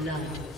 blood.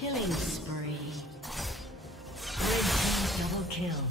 Killing spree. Red team double kill.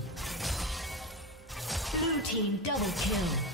Blue team double kill.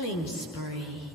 Killing spree.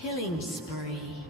Killing spree.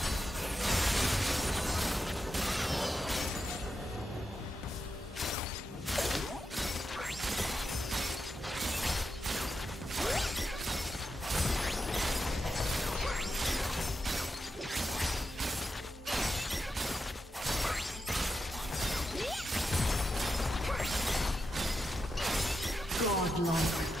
Well,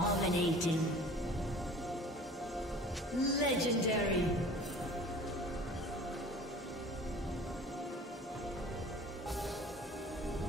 Dominating. Legendary.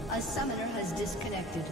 A summoner has disconnected.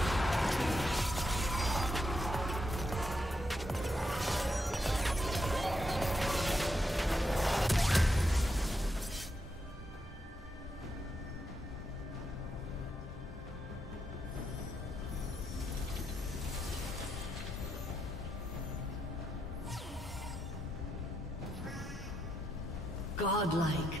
Godlike.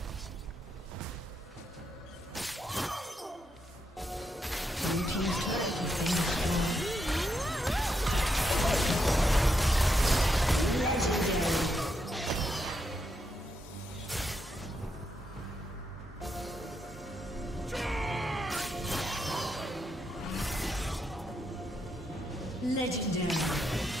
Legendary.